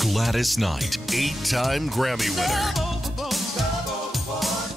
Gladys Knight, eight time Grammy winner.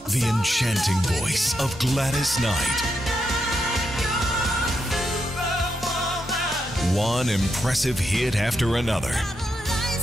The enchanting voice of Gladys Knight. One impressive hit after another.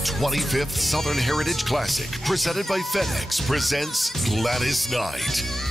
25th Southern Heritage Classic, presented by FedEx, presents Gladys Knight.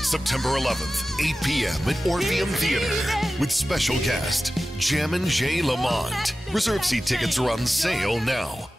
September 11th, 8 p.m. at Orpheum Theater, with special guest Jammin' Jay Lamont. Reserve seat tickets are on sale now.